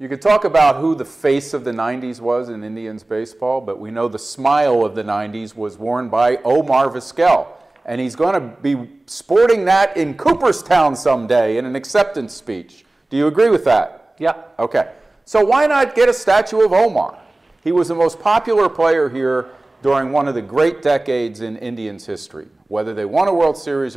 You could talk about who the face of the 90s was in Indians baseball, but we know the smile of the 90s was worn by Omar Vizquel. And he's going to be sporting that in Cooperstown someday in an acceptance speech. Do you agree with that? Yeah. Okay. So why not get a statue of Omar? He was the most popular player here during one of the great decades in Indians history. Whether they won a World Series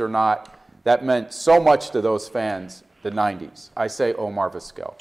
or not, that meant so much to those fans, the 90s. I say Omar Vizquel.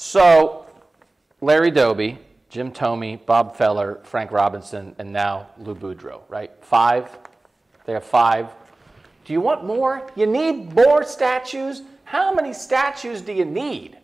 So, Larry Doby, Jim Thome, Bob Feller, Frank Robinson, and now Lou Boudreau, right? Five. They have five. Do you want more? You need more statues? How many statues do you need?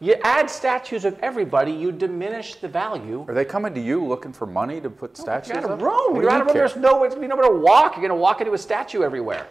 You add statues of everybody, you diminish the value. Are they coming to you looking for money to put statues You're out of room. You're out of room. There's no, it's, You're nowhere to walk. You're going to walk into a statue everywhere.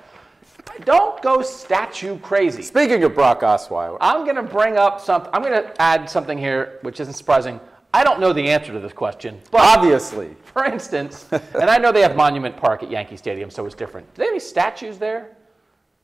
Don't go statue crazy. Speaking of Brock Osweiler, I'm going to bring up something. I'm going to add something here, which isn't surprising. I don't know the answer to this question, but obviously, for instance, and I know they have Monument Park at Yankee Stadium, so it's different. Do they have any statues there?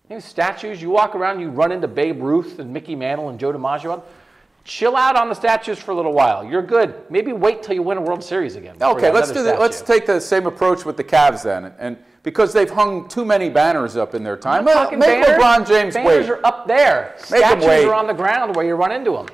Any statues? You walk around, you run into Babe Ruth and Mickey Mantle and Joe DiMaggio. Chill out on the statues for a little while. You're good. Maybe wait till you win a World Series again. Okay, let's do that. Let's take the same approach with the Cavs then, and because they've hung too many banners up in their time, I'm not uh, make banners. LeBron James Banners wait. are up there. Make Statues wait. are on the ground where you run into them.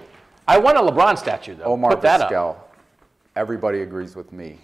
I want a LeBron statue though. Omar Put that up. Vizquel. Everybody agrees with me.